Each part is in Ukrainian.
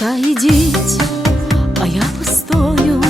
Та йдіть, а я постою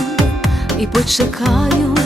і почекаю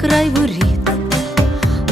край воріт,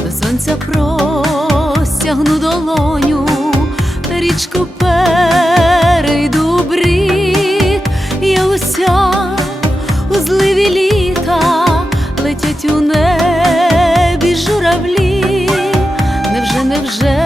до сонця простягну долоню, та річку перейду брід, я уся у зливі літа летять у небі журавлі, невже, невже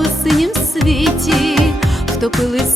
у синім світі втопились.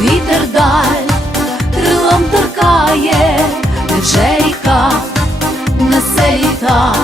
Вітер даль крилом торкає, невже ріка несе літа,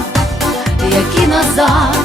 які назад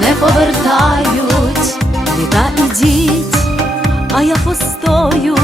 не повертають, літа ідіть, а я постою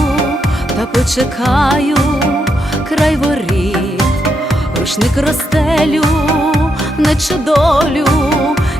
та почекаю край воріт, рушник розстелю, наче долю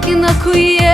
і накує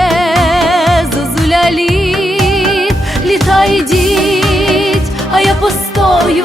постою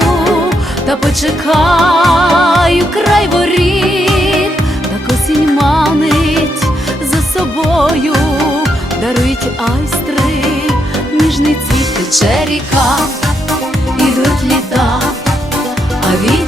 та почекаю край воріт, так осінь манить за собою, дарують айстри, ніжний цвіт тече ріка, ідуть літа, а вітер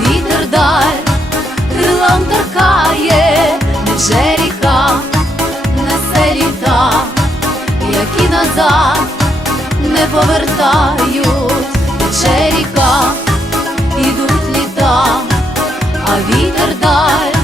вітер даль крилом торкає, невже ріка несе літа, які назад не повертають, тече ріка, ідуть літа, а вітер даль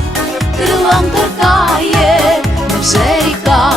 крилом торкає, невже ріка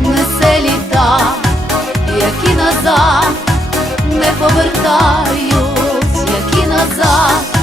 несе літа, які назад не повертають, які назад.